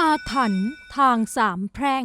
อาถรรพ์ทางสามแพร่ง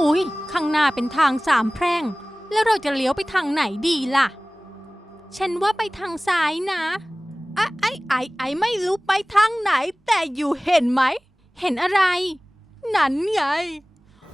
อุ๊ย ข้างหน้าเป็นทางสามแพร่ง แล้วเราจะเลี้ยวไปทางไหนดีล่ะ ฉันว่าไปทางซ้ายนะอะไอไอไอไม่รู้ไปทางไหน แต่อยู่เห็นไหม เห็นอะไร นั่นไง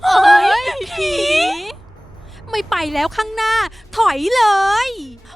เอ้ยผีไม่ไปแล้วข้างหน้า ถอยเลย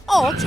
โอเค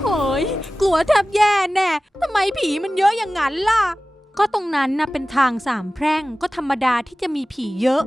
โหยกลัวแทบแย่แน่ทำไมผีมันเยอะอย่างนั้นล่ะ ก็ตรงนั้นนะเป็นทางสามแพร่งก็ธรรมดาที่จะมีผีเยอะ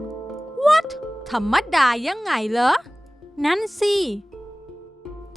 What ธรรมดายังไงเหรอ นั่นสิ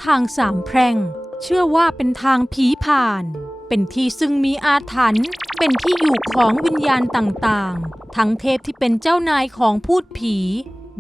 ทางสามแพร่ง เชื่อว่าเป็นทางผีผ่าน เป็นที่ซึ่งมีอาถรรพ์เป็นที่อยู่ของวิญญาณต่างๆ ทั้งเทพที่เป็นเจ้านายของพูดผี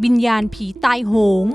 วิญญาณผีตายโหง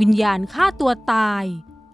วิญญาณฆ่าตัวตาย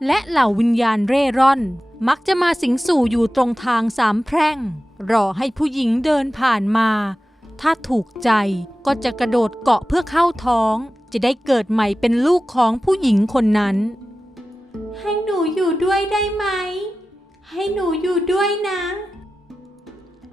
และเหล่าวิญญาณเร่ร่อน มักจะมาสิงสู่อยู่ตรงทางสามแพร่ง รอให้ผู้หญิงเดินผ่านมา ถ้าถูกใจก็จะกระโดดเกาะเพื่อเข้าท้อง จะได้เกิดใหม่เป็นลูกของผู้หญิงคนนั้น ให้หนูอยู่ด้วยได้ไหม ให้หนูอยู่ด้วยนะ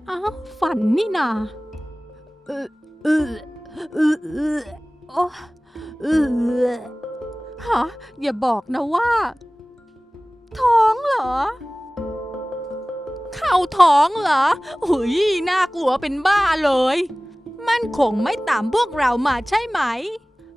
อ้าวฝันนี่นาเออเออเออเออโอ้เออฮะอย่าบอกนะว่า ท้องเหรอ เข้าท้องเหรอหุยน่ากลัวเป็นบ้าเลย มันคงไม่ตามพวกเรามาใช่ไหม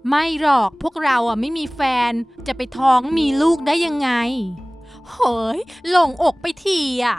ไม่หรอกพวกเราอะไม่มีแฟน จะไปท้องมีลูกได้ยังไง เฮ้ยหลงอกไปทีอะ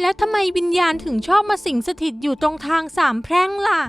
แล้วทำไมวิญญาณถึงชอบมาสิงสถิตอยู่ตรงทางสามแพร่งล่ะ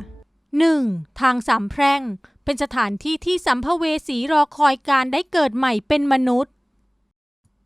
1. ทางสามแพร่ง เป็นสถานที่ที่สัมภเวสีรอคอยการได้เกิดใหม่เป็นมนุษย์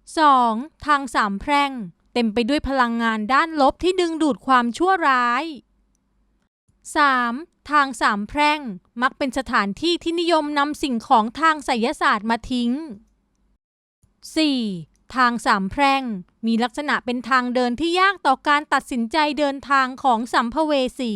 2. ทางสามแพร่ง เต็มไปด้วยพลังงานด้านลบที่ดึงดูดความชั่วร้าย 3. ทางสามแพร่ง มักเป็นสถานที่ที่นิยมนำสิ่งของทางไสยศาสตร์มาทิ้ง 4. ทางสามแพร่ง มีลักษณะเป็นทางเดินที่ยากต่อการตัดสินใจเดินทางของสัมภเวสี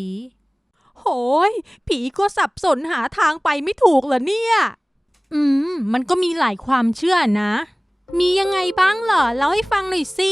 โหย ผีก็สับสนหาทางไปไม่ถูกเหรอเนี่ย อืม มันก็มีหลายความเชื่อนะ มียังไงบ้างเหรอ เล่าให้ฟังหน่อยสิ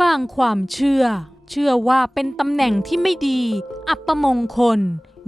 บางความเชื่อ เชื่อว่าเป็นตำแหน่งที่ไม่ดี อัปมงคล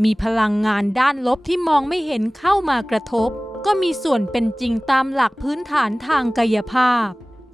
มีพลังงานด้านลบที่มองไม่เห็นเข้ามากระทบ ก็มีส่วนเป็นจริงตามหลักพื้นฐานทางกายภาพ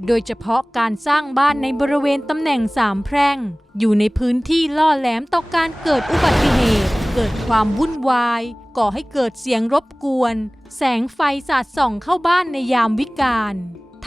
โดยเฉพาะการสร้างบ้านในบริเวณตำแหน่งสามแพร่ง อยู่ในพื้นที่ล่อแหลมต่อการเกิดอุบัติเหตุ เกิดความวุ่นวาย ก่อให้เกิดเสียงรบกวน แสงไฟสาดส่องเข้าบ้านในยามวิกาล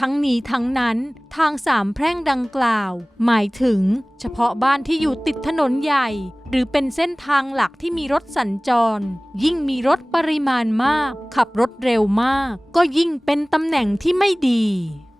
ทั้งนี้ทั้งนั้นทางสามแพร่งดังกล่าว หมายถึง เฉพาะบ้านที่อยู่ติดถนนใหญ่ หรือเป็นเส้นทางหลักที่มีรถสัญจร ยิ่งมีรถปริมาณมาก ขับรถเร็วมาก ก็ยิ่งเป็นตำแหน่งที่ไม่ดี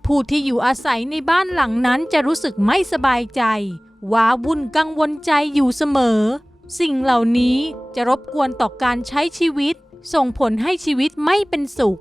ผู้ที่อยู่อาศัยในบ้านหลังนั้นจะรู้สึกไม่สบายใจ ว้าวุ่นกังวลใจอยู่เสมอ สิ่งเหล่านี้จะรบกวนต่อการใช้ชีวิต ส่งผลให้ชีวิตไม่เป็นสุข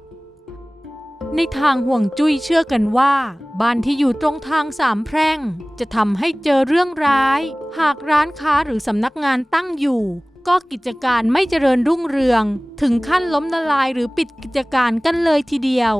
ในทางห่วงจุ้ยเชื่อกันว่า บ้านที่อยู่ตรงทางสามแพร่ง จะทำให้เจอเรื่องร้าย หากร้านค้าหรือสำนักงานตั้งอยู่ ก็กิจการไม่เจริญรุ่งเรือง ถึงขั้นล้มละลายหรือปิดกิจการกันเลยทีเดียว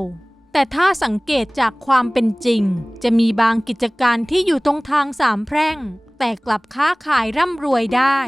แต่ถ้าสังเกตจากความเป็นจริง จะมีบางกิจการที่อยู่ตรงทางสามแพร่ง แต่กลับค้าขายร่ำรวยได้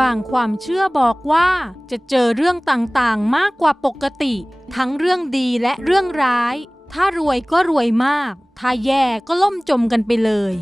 บางความเชื่อบอกว่าจะเจอเรื่องต่างๆมากกว่าปกติ ทั้งเรื่องดีและเรื่องร้าย ถ้ารวยก็รวยมาก ถ้าแย่ก็ล่มจมกันไปเลย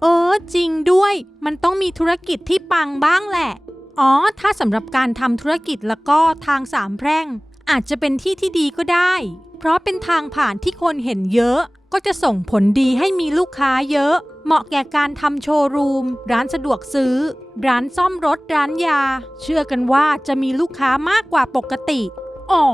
เออจริงด้วย มันต้องมีธุรกิจที่ปังบ้างแหละ อ๋อ ถ้าสำหรับการทำธุรกิจแล้วก็ทางสามแพร่ง อาจจะเป็นที่ที่ดีก็ได้ เพราะเป็นทางผ่านที่คนเห็นเยอะ ก็จะส่งผลดีให้มีลูกค้าเยอะ เหมาะแก่การทำโชว์รูม ร้านสะดวกซื้อ ร้านซ่อมรถ ร้านยา เชื่อกันว่าจะมีลูกค้ามากกว่าปกติ อ๋อ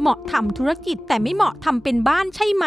เหมาะทำธุรกิจแต่ไม่เหมาะทำเป็นบ้านใช่ไหม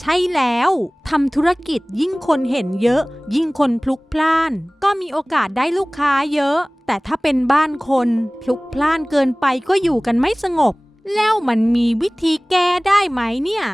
ใช่แล้วทำธุรกิจยิ่งคนเห็นเยอะ ยิ่งคนพลุกพล่าน ก็มีโอกาสได้ลูกค้าเยอะ แต่ถ้าเป็นบ้านคน พลุกพล่านเกินไปก็อยู่กันไม่สงบ แล้วมันมีวิธีแก้ได้ไหมเนี่ย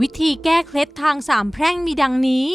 วิธีแก้เคล็ดทางสามแพร่งมีดังนี้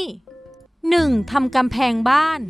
1. ทำกำแพงบ้าน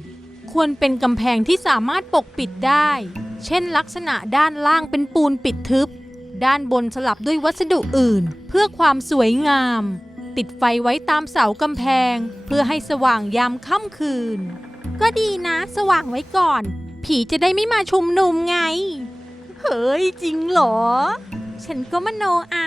ควรเป็นกำแพงที่สามารถปกปิดได้ เช่นลักษณะด้านล่างเป็นปูนปิดทึบ ด้านบนสลับด้วยวัสดุอื่น เพื่อความสวยงาม ติดไฟไว้ตามเสากำแพง เพื่อให้สว่างยามค่ำคืน ก็ดีนะสว่างไว้ก่อน ผีจะได้ไม่มาชุมนุมไง เฮ้ยจริงเหรอ ฉันก็มโนเอา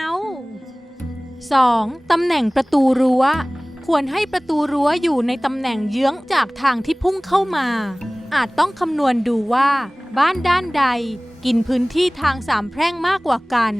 2. ตำแหน่งประตูรั้ว ควรให้ประตูรั้วอยู่ในตำแหน่งเยื้องจากทางที่พุ่งเข้ามา อาจต้องคำนวณดูว่า บ้านด้านใด กินพื้นที่ทางสามแพร่งมากกว่ากัน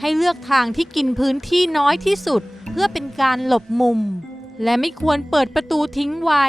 ให้เลือกทางที่กินพื้นที่น้อยที่สุด เพื่อเป็นการหลบมุม และไม่ควรเปิดประตูทิ้งไว้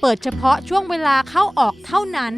เปิดเฉพาะช่วงเวลาเข้าออกเท่านั้น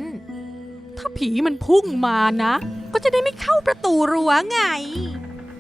ถ้าผีมันพุ่งมานะ ก็จะได้ไม่เข้าประตูรั้วไง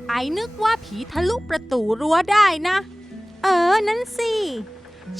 ไอ้นึกว่าผีทะลุประตูรั้วได้นะ เออ นั่นสิ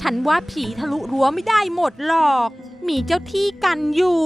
ฉันว่าผีทะลุรั้วไม่ได้หมดหรอก มีเจ้าที่กันอยู่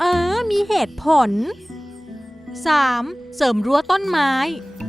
เออ มีเหตุผล 3. เสริมรั้วต้นไม้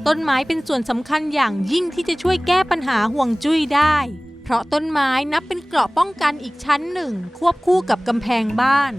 ต้นไม้เป็นส่วนสำคัญอย่างยิ่งที่จะช่วยแก้ปัญหาห่วงจุ้ยได้ เพราะต้นไม้นับเป็นเกราะป้องกันอีกชั้นหนึ่ง ควบคู่กับกำแพงบ้าน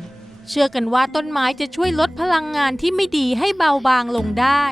เชื่อกันว่าต้นไม้จะช่วยลดพลังงานที่ไม่ดีให้เบาบางลงได้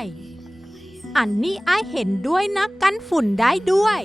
อันนี้ไอเห็นด้วยนะกันฝุ่นได้ด้วย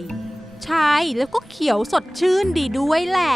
ใช่แล้วก็เขียวสดชื่นดีด้วยแหละ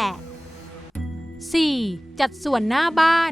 4. จัดสวนหน้าบ้าน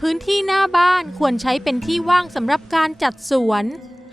พื้นที่หน้าบ้านควรใช้เป็นที่ว่างสำหรับการจัดสวน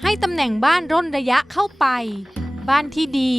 ให้ตำแหน่งบ้านร่นระยะเข้าไป บ้านที่ดี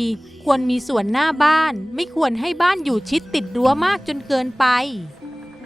ควรมีสวนหน้าบ้าน ไม่ควรให้บ้านอยู่ชิดติดรั้วมากจนเกินไป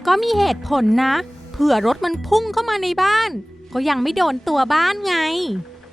ก็มีเหตุผลนะ เผื่อรถมันพุ่งเข้ามาในบ้าน ก็ยังไม่โดนตัวบ้านไง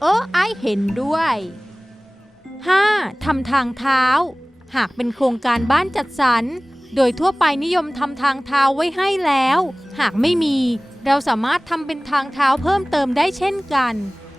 เออไอเห็นด้วย 5. ทำทางเท้า หากเป็นโครงการบ้านจัดสรร โดยทั่วไปนิยมทำทางเท้าไว้ให้แล้ว หากไม่มี เราสามารถทำเป็นทางเท้าเพิ่มเติมได้เช่นกัน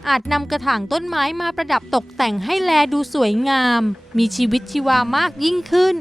อาจนำกระถางต้นไม้มาประดับตกแต่งให้แลดูสวยงาม มีชีวิตชีวามากยิ่งขึ้น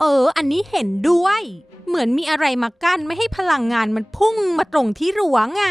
เออ อันนี้เห็นด้วย เหมือนมีอะไรมากั้นไม่ให้พลังงานมันพุ่งมาตรงที่รั้วไง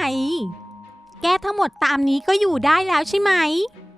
แก้ทั้งหมดตามนี้ก็อยู่ได้แล้วใช่ไหม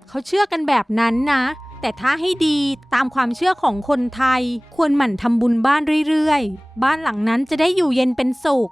เขาเชื่อกันแบบนั้นนะ แต่ถ้าให้ดีตามความเชื่อของคนไทย ควรหมั่นทำบุญบ้านเรื่อยๆ บ้านหลังนั้นจะได้อยู่เย็นเป็นสุข